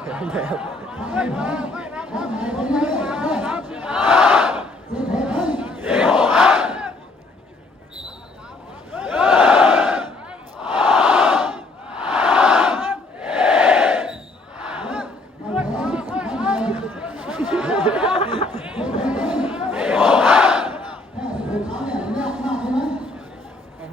没有没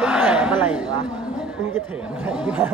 มึงแถมอะไรวะ มึงจะเถมอะไรวะ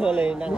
ก็เลยนั่ง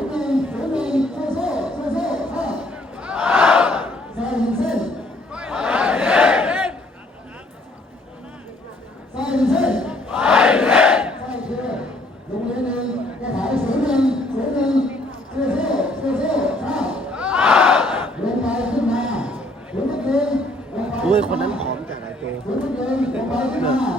อุ้ยคนนั้นผอมจากไหนเจ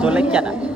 ตัวเล็กจัดอะ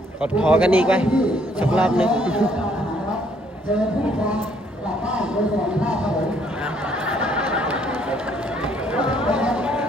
ไม่เหลือแล้วกดพอกันอีกไปสักรอบนึง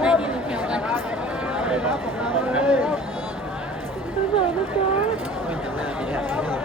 ได้ที่ดูแถวกันไม่จำหน้าพี่แล้วสมุด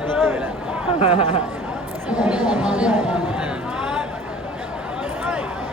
เรื่องของเราเรื่อง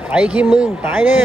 ไปคิมมึง ตายแน่